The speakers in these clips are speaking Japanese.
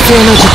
性の術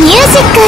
ミュージック。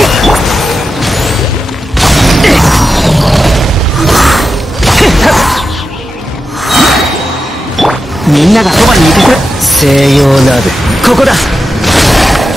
みんながそばにいて。くれ西洋鍋。ここだ。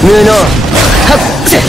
無能。はっせ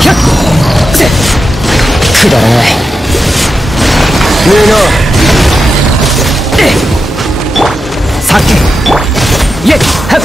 ひゃっせくだらない。無能。さっけイェッはっ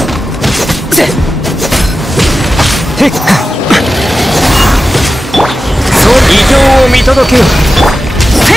せへっそう異常を見届けよ。せ。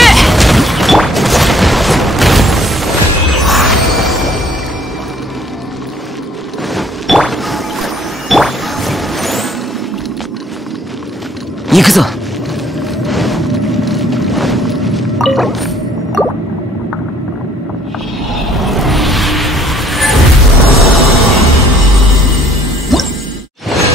行くぞ。